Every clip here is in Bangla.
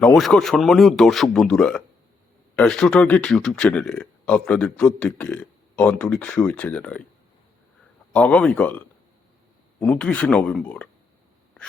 নমস্কার সম্মানীয় দর্শক বন্ধুরা অ্যাস্ট্রো টার্গেট ইউটিউব চ্যানেলে আপনাদের প্রত্যেককে আন্তরিক শুভেচ্ছা জানাই। আগামীকাল উনত্রিশে নভেম্বর,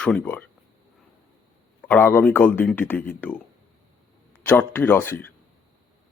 শনিবার। আর আগামীকাল দিনটিতে কিন্তু চারটি রাশির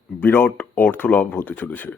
বিরাট অর্থ লাভ হতে চলেছে।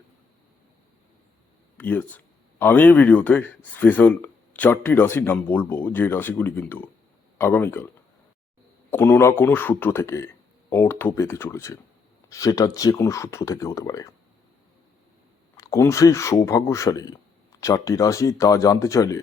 ইয়েস আমি এই ভিডিওতে স্পেশাল চারটি রাশির নাম বলব, যে রাশিগুলি কিন্তু আগামীকাল কোনো না কোনো সূত্র থেকে অর্থ পেতে চলেছে। সেটা যে কোনো সূত্র থেকে হতে পারে। কোন সেই সৌভাগ্যশালী চারটি রাশি তা জানতে চাইলে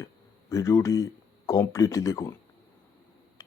ভিডিওটি কমপ্লিটলি দেখুন।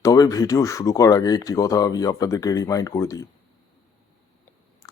তবে ভিডিও শুরু করার আগে একটি কথা আমি আপনাদেরকে রিমাইন্ড করে দিই।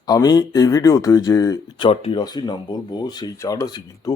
আমি এই ভিডিওতে যে চারটি রাশির নাম বলব, সেই চার রাশি কিন্তু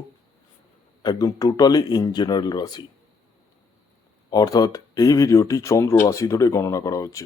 একদম টোটালি ইন জেনারেল রাশি। অর্থাৎ এই ভিডিওটি চন্দ্র রাশি ধরে গণনা করা হচ্ছে,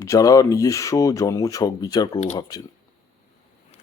যারা নিজস্ব জন্মছক বিচার করে ভাবছেন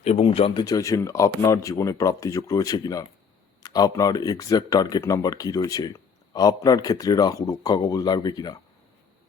এবং জানতে চাইছেন আপনার জীবনে প্রাপ্তিযোগ রয়েছে কিনা, আপনার এক্স্যাক্ট টার্গেট নাম্বার কি রয়েছে, আপনার ক্ষেত্রে রাহু, রক্ষা কবল লাগবে কিনা,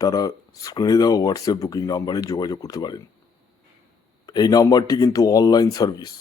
তারা স্ক্রিনে দেওয়া হোয়াটসঅ্যাপ বুকিং নাম্বারে যোগাযোগ করতে পারেন। এই নাম্বারটি কিন্তু অনলাইন সার্ভিস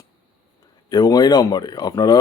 এবং এই নাম্বারে আপনারা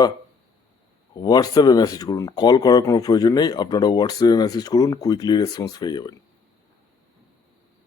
হোয়াটসঅ্যাপে মেসেজ করুন। কল করার কোনো প্রয়োজন নেই। আপনারা হোয়াটসঅ্যাপে মেসেজ করুন কুইকলি রেসপন্স পেয়ে যাবেন।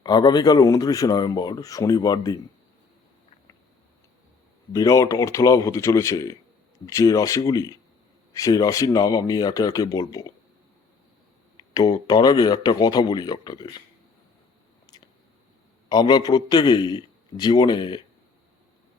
আগামীকাল উনত্রিশে নভেম্বর, শনিবার দিন। বিরাট অর্থলাভ হতে চলেছে। যে রাশিগুলি, সেই রাশির নাম আমি একে একে বলব। তো তার আগে একটা কথা বলি আপনাদের। আমরা প্রত্যেকেই জীবনে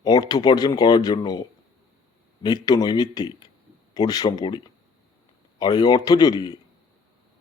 অর্থ উপার্জন করার জন্য নিত্য নৈমিত্তিক পরিশ্রম করি। আর এই অর্থ যদি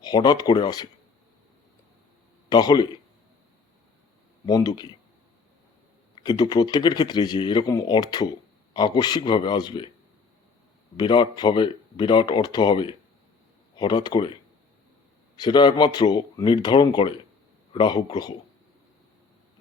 হঠাৎ করে আসে, তাহলে মন্দ কি? কিন্তু প্রত্যেকের ক্ষেত্রে যে এরকম অর্থ আকস্মিকভাবে আসবে, বিরাটভাবে, বিরাট অর্থ হবে হঠাৎ করে, সেটা একমাত্র নির্ধারণ করে রাহু গ্রহ।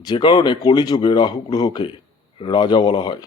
যে কারণে কলিযুগে রাহু গ্রহকে রাজা বলা হয়।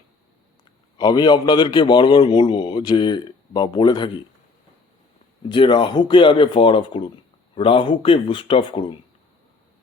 আমি আপনাদেরকে বারবার বলব যে বা বলে থাকি যে রাহুকে আগে পাওয়ার অফ করুন, রাহুকে বুস্ট অফ করুন।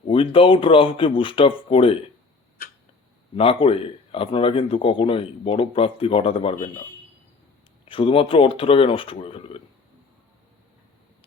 উইদাউট রাহুকে বুস্ট অফ করে, না করে আপনারা কিন্তু কখনোই বড় প্রাপ্তি ঘটাতে পারবেন না। শুধুমাত্র অর্থটাকে নষ্ট করে ফেলবেন।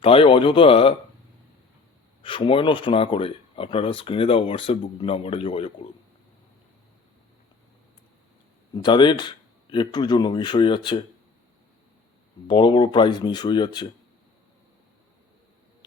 তাই অযথা সময় নষ্ট না করে আপনারা স্ক্রিনে দেওয়া হোয়াটসঅ্যাপ বুকিং নাম্বারে যোগাযোগ করুন। যাদের একটুর জন্য মিস হয়ে যাচ্ছে বড় বড় প্রাইজ মিস হয়ে যাচ্ছে।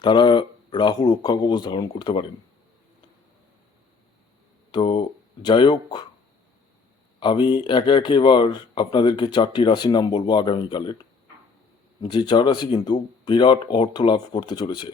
তারা রাহু রক্ষা কবচ ধারণ করতে পারেন। তো যাই হোক, আমি একে একে এবার আপনাদেরকে চারটি রাশির নাম বলব আগামীকালের। যে চার রাশি কিন্তু বিরাট অর্থ লাভ করতে চলেছে।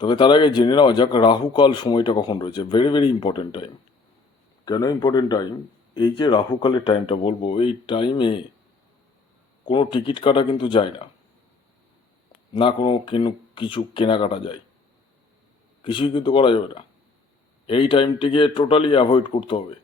তবে তার আগে জেনে নেওয়া যাক, রাহুকাল সময়টা কখন রয়েছে? ভেরি ভেরি ইম্পর্টেন্ট টাইম কেন ইম্পর্টেন্ট টাইম এই যে রাহুকালের টাইমটা বলব, এই টাইমে কোনো টিকিট কাটা কিন্তু যায় না। না কোনো কিছু কেনাকাটা যায়। কিছুই কিন্তু করা যাবে না। এই টাইমটিকে টোটালি অ্যাভয়েড করতে হবে।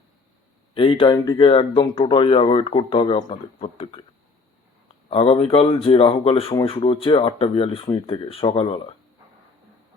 এই টাইমটিকে একদম টোটালি অ্যাভয়েড করতে হবে আপনাদের প্রত্যেককে। আগামীকাল যে রাহুকালের সময় শুরু হচ্ছে আটটা বিয়াল্লিশ মিনিট থেকে সকালবেলা।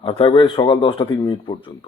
আর থাকবে সকাল দশটা তিন মিনিট পর্যন্ত।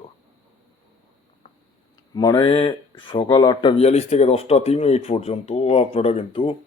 মানে সকাল আটটা বিয়াল্লিশ থেকে দশটা তিন মিনিট পর্যন্ত আপনারা কিন্তু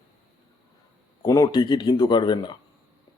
কোনো টিকিট কিন্তু কাটবেন না,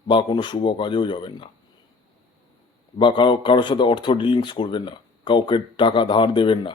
বা কোনো শুভ কাজেও যাবেন না, বা কারও, কারোর সাথে অর্থ ডিলিংস করবেন না, কাউকে টাকা ধার দেবেন না,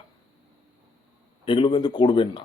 এগুলো কিন্তু করবেন না।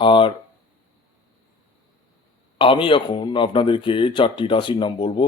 আর আমি এখন আপনাদেরকে চারটি রাশির নাম বলব,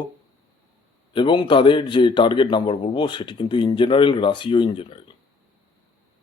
এবং তাদের যে টার্গেট নাম্বার বলব, সেটি কিন্তু ইন জেনারেল রাশিও ইন জেনারেল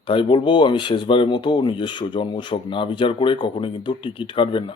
তাই বলব, আমি শেষবারের মতো নিজস্ব জন্মছক না বিচার করে কখনোই কিন্তু টিকিট কাটবেন না।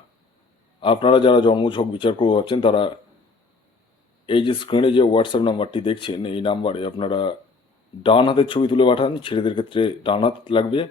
আপনারা যারা জন্মছক বিচার করে ভাবছেন তারা এই যে স্ক্রিনে যে হোয়াটসঅ্যাপ নাম্বারটি দেখছেন, এই নাম্বারে আপনারা ডান হাতের ছবি তুলে পাঠান, ছেলেদের ক্ষেত্রে ডান হাত লাগবে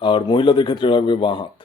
আর মহিলাদের ক্ষেত্রে লাগবে বাঁ হাত।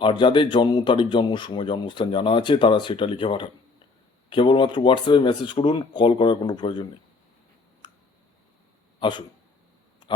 আর যাদের জন্ম তারিখ, জন্ম সময়, জন্মস্থান জানা আছে, তারা সেটা লিখে পাঠান। কেবলমাত্র হোয়াটসঅ্যাপে মেসেজ করুন কল করার কোনো প্রয়োজন নেই। আসুন।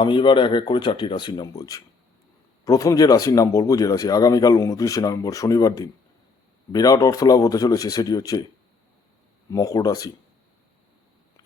আমি এবার এক এক করে চারটি রাশির নাম বলছি। প্রথম যে রাশির নাম বলব, যে রাশি আগামীকাল উনত্রিশে নভেম্বর শনিবার দিন, বিরাট অর্থলাভ হতে চলেছে, সেটি হচ্ছে মকর রাশি।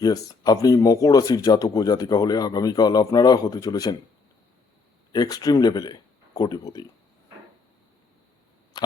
ইয়েস আপনি মকর রাশির জাতক ও জাতিকা হলে আগামীকাল আপনারা হতে চলেছেন এক্সট্রিম লেভেলে কোটিপতি।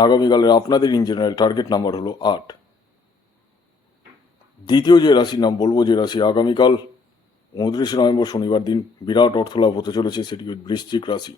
আগামীকালের আপনাদের ইন জেনারেল টার্গেট নাম্বার হলো আট। দ্বিতীয় যে রাশির নাম বলব, যে রাশি আগামীকাল উনত্রিশে নভেম্বর শনিবার দিন বিরাট অর্থলাভ হতে চলেছে সেটি বৃশ্চিক রাশি।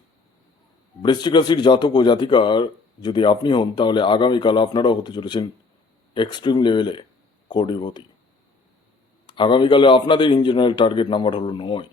বৃশ্চিক রাশির জাতক ও জাতিকার যদি আপনি হন, তাহলে আগামীকাল আপনারাও হতে চলেছেন এক্সট্রিম লেভেলে কোটিপতি। আগামীকালে আপনাদের ইন জেনারেল টার্গেট নাম্বার হলো নয়।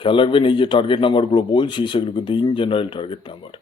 খেয়াল রাখবেন, এই যে টার্গেট নাম্বারগুলো বলছি, সেগুলো কিন্তু ইন জেনারেল টার্গেট নাম্বার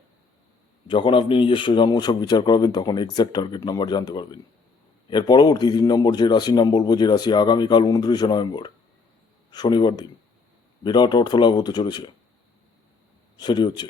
যখন আপনি নিজস্ব জন্মছক বিচার করাবেন, তখন এক্স্যাক্ট টার্গেট নাম্বার জানতে পারবেন। এর পরবর্তী তিন নম্বর যে রাশির নাম বলব, যে রাশি আগামীকাল উনত্রিশে নভেম্বর। শনিবার দিন। বিরাট অর্থলাভ হতে চলেছে। সেটি হচ্ছে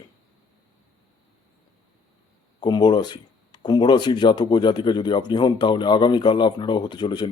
কুম্ভ রাশি। কুম্ভ রাশির জাতক ও জাতিকা যদি আপনি হন, তাহলে আগামীকাল আপনারাও হতে চলেছেন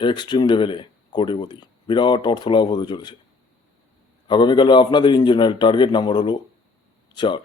এক্সট্রিম লেভেলে কোটিপতি। বিরাট অর্থলাভ হতে চলেছে। আগামীকালে আপনাদের ইন জেনারেল টার্গেট নাম্বার হলো চার।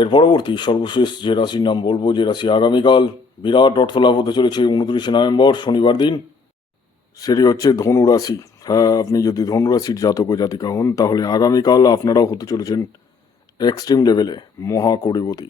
এর পরবর্তী সর্বশেষ যে রাশির নাম বলব, যে রাশি আগামীকাল বিরাট অর্থলাভ হতে চলেছে উনত্রিশে নভেম্বর, শনিবার দিন। সেটি হচ্ছে ধনুরাশি। হ্যাঁ আপনি যদি ধনুরাশির জাতক ও জাতিকা হন, তাহলে আগামীকাল আপনারাও হতে চলেছেন এক্সট্রিম লেভেলে মহা কোটিপতি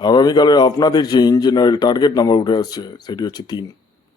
আগামীকালের আপনাদের যে ইন টার্গেট নাম্বার উঠে আসছে, সেটি হচ্ছে তিন।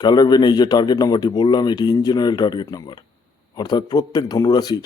খেয়াল রাখবেন, এই যে টার্গেট নাম্বারটি বললাম, এটি ইন টার্গেট নাম্বার অর্থাৎ প্রত্যেক ধনুরাশির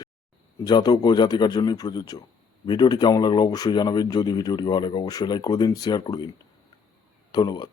জাতক ও জাতিকার জন্যই প্রযোজ্য। ভিডিওটি কেমন লাগল অবশ্যই জানাবেন। যদি ভিডিওটি ভালো লাগে, অবশ্যই লাইক করে দিন শেয়ার করে দিন। ধন্যবাদ।